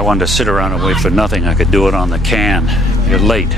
wanted to sit around and wait for nothing, I could do it on the can. You're late.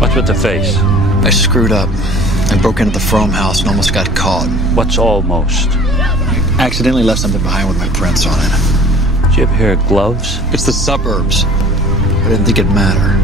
What's with the face? I screwed up. I broke into the Frome house and almost got caught. What's almost? I Accidentally left something behind with my prints on it. Did you ever hear of gloves? It's the suburbs. I didn't think it'd matter.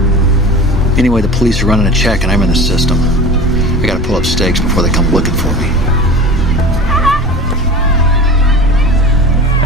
Anyway, the police are running a check and I'm in the system. I gotta pull up stakes before they come looking for me.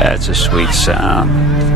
That's a sweet sound.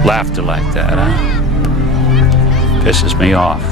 Laughter like that, huh? Pisses me off.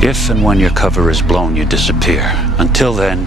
If and when your cover is blown, you disappear. Until then,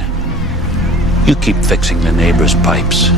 you keep fixing the neighbors' pipes.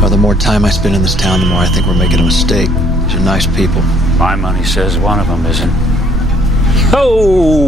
Well, the more time I spend in this town, the more I think we're making a mistake. These are nice people. My money says one of them isn't. Oh!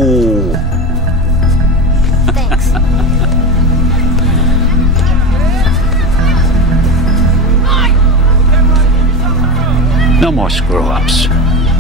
more screw ups.